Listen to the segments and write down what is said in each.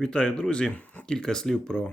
Вітаю, друзі! Кілька слів про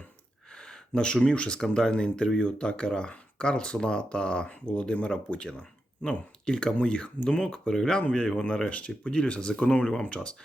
нашумівше скандальне інтерв'ю Такера Карлсона та Володимира Путіна. Ну, кілька моїх думок, переглянув я його нарешті, поділюся, зекономлю вам час.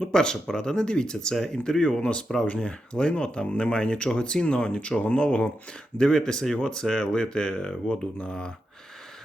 Ну, перша порада, не дивіться це інтерв'ю, воно справжнє лайно, там немає нічого цінного, нічого нового. Дивитися його це лити воду на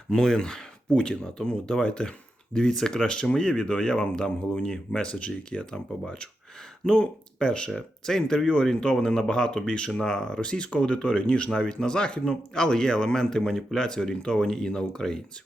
млин Путіна. Тому давайте дивіться краще моє відео, я вам дам головні меседжі, які я там побачу. Ну, перше, це інтерв'ю орієнтоване набагато більше на російську аудиторію, ніж навіть на західну, але є елементи маніпуляції орієнтовані і на українців.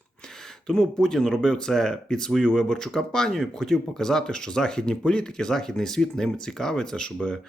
Тому Путін робив це під свою виборчу кампанію, хотів показати, що західні політики, західний світ ним цікавиться, щоб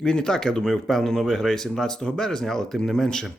він і так, я думаю, впевнено виграє 17 березня, але тим не менше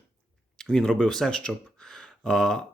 він робив все, щоб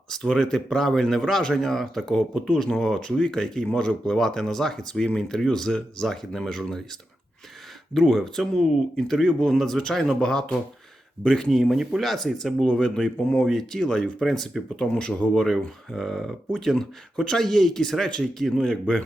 створити правильне враження такого потужного чоловіка, який може впливати на захід своїми інтерв'ю з західними журналістами. Друге, в цьому інтерв'ю було надзвичайно багато брехні і маніпуляцій. Це було видно і по мові тіла, і в принципі по тому, що говорив е, Путін. Хоча є якісь речі, які ну якби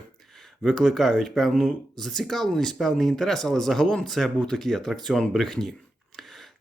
викликають певну зацікавленість, певний інтерес, але загалом це був такий атракціон брехні.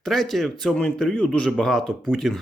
Третє, в цьому інтерв'ю дуже багато Путін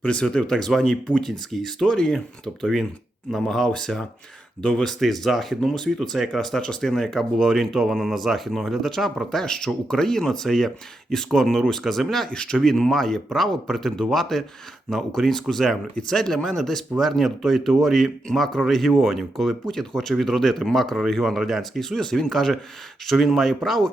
присвятив так званій путінській історії, тобто він намагався довести західному світу. Це якраз та частина, яка була орієнтована на західного глядача, про те, що Україна це є ісконно руська земля, і що він має право претендувати на українську землю. І це для мене десь повернення до тої теорії макрорегіонів, коли Путін хоче відродити макрорегіон Радянський Союз, і він каже, що він має право,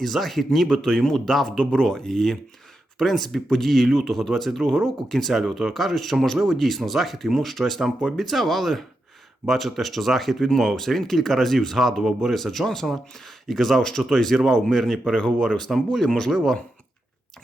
і Захід нібито йому дав добро. І принципі, події лютого 22-го року, кінця лютого, кажуть, що можливо дійсно захід йому щось там пообіцяв, але бачите, що захід відмовився. Він кілька разів згадував Бориса Джонсона і казав, що той зірвав мирні переговори в Стамбулі. Можливо,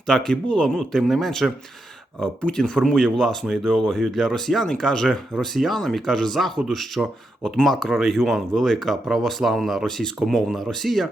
так і було. Ну, тим не менше, е, Путін формує власну ідеологію для росіян і каже росіянам і каже Заходу, що от макрорегіон, велика православна російськомовна Росія.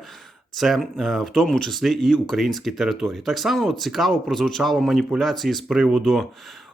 Це е, в тому числі і українські території. Так само цікаво прозвучало маніпуляції з приводу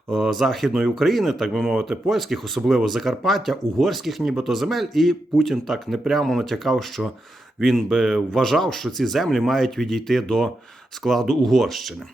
е, Західної України, так би мовити, польських, особливо Закарпаття, угорських, нібито земель. І Путін так непрямо натякав, що він би вважав, що ці землі мають відійти до складу Угорщини.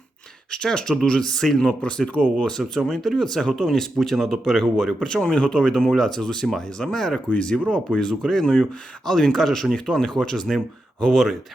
Ще що дуже сильно прослідковувалося в цьому інтерв'ю, це готовність Путіна до переговорів. Причому він готовий домовлятися з усіма і з Америкою, і з Європою, і з Україною, але він каже, що ніхто не хоче з ним говорити.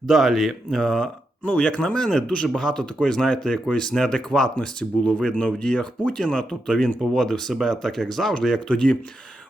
Далі, е, ну, як на мене, дуже багато такої, знаєте, якоїсь неадекватності було видно в діях Путіна. Тобто він поводив себе так, як завжди, як тоді.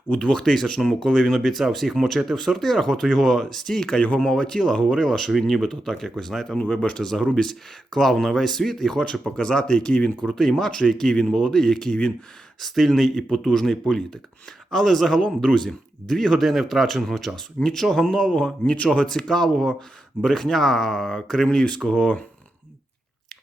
У 2000-му, коли він обіцяв всіх мочити в сортирах, от його стійка, його мова тіла говорила, що він нібито так якось, знаєте, ну вибачте за грубість, клав на весь світ і хоче показати, який він крутий мачо, який він молодий, який він стильний і потужний політик. Але загалом, друзі, дві години втраченого часу. Нічого нового, нічого цікавого, брехня кремлівського.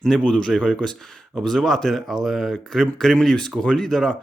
Не буду вже його якось обзивати, але крем- кремлівського лідера.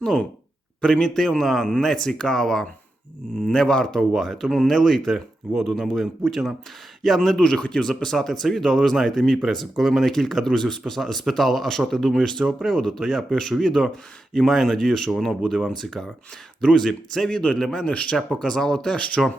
Ну, примітивна, нецікава, не варта уваги. Тому не лийте воду на млин Путіна. Я не дуже хотів записати це відео, але ви знаєте мій принцип. Коли мене кілька друзів спитало, а що ти думаєш з цього приводу, то я пишу відео і маю надію, що воно буде вам цікаве. Друзі, це відео для мене ще показало те, що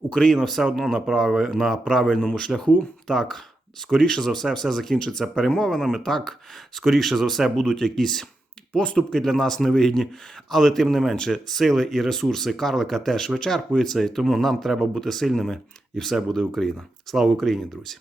Україна все одно на, прави, на правильному шляху. Так, скоріше за все, все закінчиться перемовинами. Так, скоріше за все, будуть якісь поступки для нас невигідні, але тим не менше, сили і ресурси Карлика теж вичерпуються, і тому нам треба бути сильними, і все буде Україна. Слава Україні, друзі!